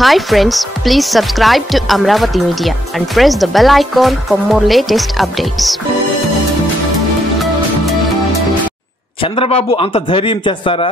Hi friends please subscribe to Amaravati media and press the bell icon for more latest updates Chandrababu అంత ధైర్యం చేస్తారా?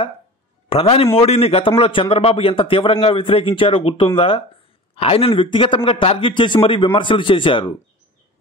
ప్రధాని మోడీని గతంలో చంద్రబాబు ఎంత తీవ్రంగా వ్యతిరేకించారో గుర్తుందా? ఆయనను వ్యక్తిగతంగా టార్గెట్ చేసి మరీ విమర్శలు చేశారు.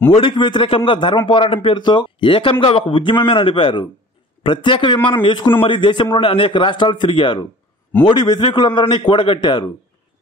మోడీకి వ్యతిరేకంగా ధర్మ పోరాటం పేరుతో ఏకంగా ఒక ఉద్యమమే నడిపారు. ప్రత్యేక విమానం వేసుకుని మరీ దేశంలోని అనేక రాష్ట్రాలు తిరిగారు. మోడీ వ్యతిరేకులందరినీ కూడగట్టారు.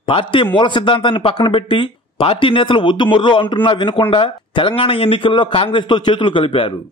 పార్టీ మూల సిద్ధాంతాన్ని పక్కన పెట్టి పార్టీ నేతలు వద్దు మొర్రో అంటున్నా వినకుండా తెలంగాణ ఎన్నికల్లో కాంగ్రెస్తో చేతులు కలిపారు.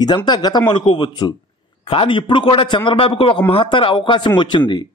ఇదంతా గతం అనుకోవచ్చు. కానీ ఇప్పుడు కూడా చంద్రబాబుకు ఒక మహత్తర అవకాశం వచ్చింది.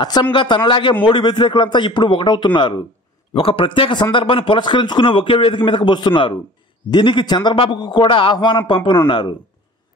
అచ్చంగా తనలాగే మోడీ వ్యతిరేకులంతా ఇప్పుడు ఒకటవుతున్నారు. ఒక ప్రత్యేక సందర్భాన్ని పురస్కరించుకుని ఒకే వేదిక మీదకు వస్తున్నారు. దీనికి చంద్రబాబుకు కూడా ఆహ్వానం పంపనున్నారు.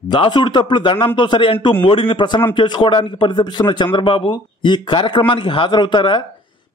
దాసుడి తప్పులు దండంతో సరి అంటూ మోడీని ప్రసన్నం చేసుకోవడానికి పరితపిస్తున్న చంద్రబాబు ఈ కార్యక్రమానికి హాజరవుతారా?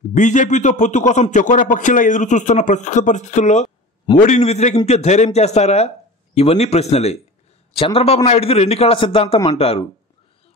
బీజేపీతో పొత్తు కోసం చకోర పక్షిలా ఎదురు చూస్తున్న ప్రస్తుత పరిస్థితుల్లో మోడీని వ్యతిరేకించే ధైర్యం చేస్తారా? ఇవన్నీ ప్రశ్నలే. చంద్రబాబు నాయుడిది రెండు కళ్ళ సిద్ధాంతం అంటారు.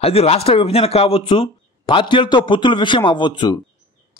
అది రాష్ట్ర విభజన కావచ్చు పార్టీలతో పొత్తుల విషయం అవ్వచ్చు.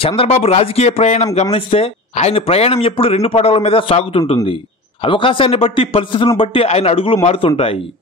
చంద్రబాబు రాజకీయ ప్రయాణం గమనిస్తే ఆయన ప్రయాణం ఎప్పుడు రెండు పడవల మీద సాగుతుంటుంది. అవకాశాన్ని బట్టి పరిస్థితులను బట్టి ఆయన అడుగులు మారుతుంటాయి.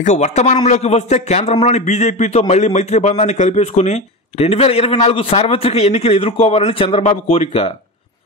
ఇక వర్తమానంలోకి వస్తే కేంద్రంలోని బీజేపీతో మళ్ళీ మైత్రి బంధాన్ని కలిపేసుకుని రెండు వేల ఇరవై నాలుగు సార్వత్రిక ఎన్నికలు ఎదుర్కోవాలని చంద్రబాబు కోరిక.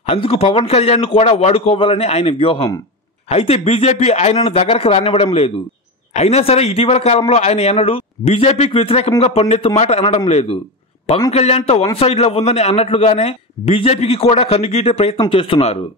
అందుకు పవన్ కళ్యాణ్ను కూడా వాడుకోవాలని ఆయన వ్యూహం. అయితే బీజేపీ ఆయనను దగ్గరకు రానివ్వడం లేదు. అయినా సరే ఇటీవల కాలంలో ఆయన ఎన్నడూ బీజేపీకి వ్యతిరేకంగా పండెత్తు మాట అనడం లేదు. పవన్ కళ్యాణ్తో వన్ సైడ్లో ఉందని అన్నట్లుగానే బీజేపీకి కూడా కన్నుగీటే ప్రయత్నం చేస్తున్నారు.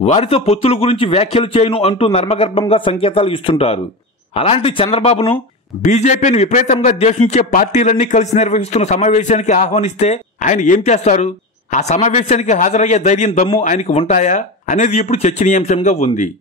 వారితో పొత్తుల గురించి వ్యాఖ్యలు చేయను అంటూ నర్మగర్భంగా సంకేతాలు ఇస్తుంటారు. అలాంటి చంద్రబాబును బీజేపీని విపరీతంగా ద్వేషించే పార్టీలన్నీ కలిసి నిర్వహిస్తున్న సమావేశానికి ఆహ్వానిస్తే ఆయన ఏం చేస్తారు? ఆ సమావేశానికి హాజరయ్యే ధైర్యం దమ్ము ఆయనకు ఉంటాయా? అనేది ఇప్పుడు చర్చనీయాంశంగా ఉంది.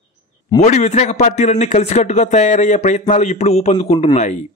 మోడీ వ్యతిరేక పార్టీలన్నీ కలిసికట్టుగా తయారయ్యే ప్రయత్నాలు ఇప్పుడు ఊపందుకుంటున్నాయి.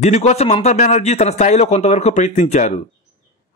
దీనికోసం మమతా బెనర్జీ తన స్థాయిలో కొంతవరకు ప్రయత్నించారు.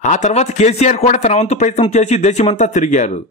ఆ తర్వాత కేసీఆర్ కూడా తన వంతు ప్రయత్నం చేసి దేశమంతా తిరిగారు.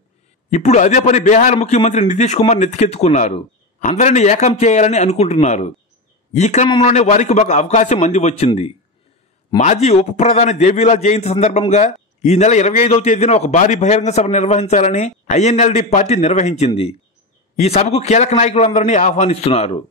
ఇప్పుడు అదే పని బీహార్ ముఖ్యమంత్రి నితీష్ కుమార్ నెత్తికెత్తుకున్నారు. అందరినీ ఏకం చేయాలని అనుకుంటున్నారు. ఈ క్రమంలోనే వారికి ఒక అవకాశం అంది వచ్చింది మాజీ ఉప ప్రధాని దేవీలాల్ జయంతి సందర్భంగా ఈ నెల ఇరవై ఐదవ తేదీన ఒక భారీ బహిరంగ సభ నిర్వహించాలని ఐఎన్ఎల్డి పార్టీ నిర్వహించింది. ఈ సభకు కీలక నాయకులందరినీ ఆహ్వానిస్తున్నారు.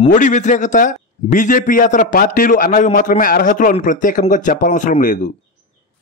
మోడీ వ్యతిరేకత బీజేపీ యాత్ర పార్టీలు అన్నవి మాత్రమే అర్హతలు అని ప్రత్యేకంగా చెప్పనవసరం లేదు.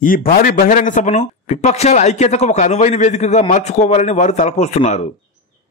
ఈ భారీ బహిరంగ సభను విపక్షాల ఐక్యతకు ఒక అనువైన వేదికగా మార్చుకోవాలని వారు తలపోస్తున్నారు.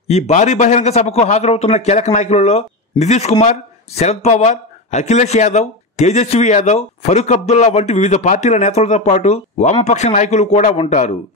ఈ భారీ బహిరంగ సభకు హాజరవుతున్న కీలక నాయకులలో నితీష్ కుమార్ శరద్ పవార్ అఖిలేష్ యాదవ్ తేజస్వి యాదవ్ ఫరూక్ అబ్దుల్లా వంటి వివిధ పార్టీల నేతలతో పాటు వామపక్ష నాయకులు కూడా ఉంటారు.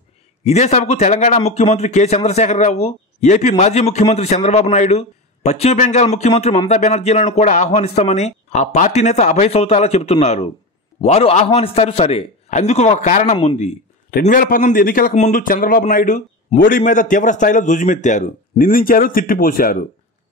ఇదే సభకు తెలంగాణ ముఖ్యమంత్రి కె. చంద్రశేఖరరావు ఏపీ మాజీ ముఖ్యమంత్రి చంద్రబాబు నాయుడు పశ్చిమ బెంగాల్ ముఖ్యమంత్రి మమతా బెనర్జీలను కూడా ఆహ్వానిస్తామని ఆ పార్టీ నేత అభయ సౌతాలా చెబుతున్నారు. వారు ఆహ్వానిస్తారు సరే అందుకు ఒక కారణం ఉంది. రెండు వేల పంతొమ్మిది ఎన్నికలకు ముందు చంద్రబాబు నాయుడు మోడీ మీద తీవ్ర స్థాయిలో దుజుమెత్తారు నిందించారు తిట్టిపోశారు.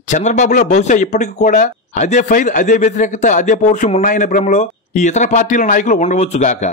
చంద్రబాబులో బహుశా ఇప్పటికి కూడా అదే ఫైర్ అదే వ్యతిరేకత అదే పౌరుషం ఉన్నాయనే భ్రమలో ఈ ఇతర పార్టీల నాయకులు ఉండవచ్చుగాక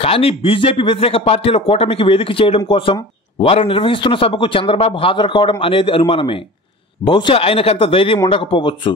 కానీ బీజేపీ వ్యతిరేక పార్టీల కూటమికి వేదిక చేయడం కోసం వారు నిర్వహిస్తున్న సభకు చంద్రబాబు హాజరు కావడం అనేది అనుమానమే. బహుశా ఆయనకంత ధైర్యం ఉండకపోవచ్చు.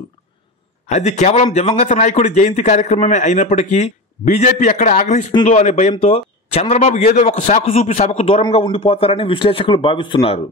అది కేవలం దివంగత నాయకుడి జయంతి కార్యక్రమమే అయినప్పటికీ బీజేపీ ఎక్కడ ఆగ్రహిస్తుందో అనే భయంతో చంద్రబాబు ఏదో ఒక సాకు చూపి సభకు దూరంగా ఉండిపోతారని విశ్లేషకులు భావిస్తున్నారు.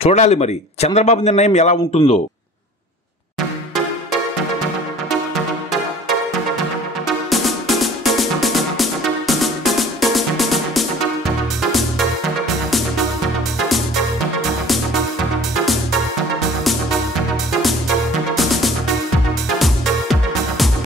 చూడాలి మరి చంద్రబాబు నిర్ణయం ఎలా ఉంటుందో.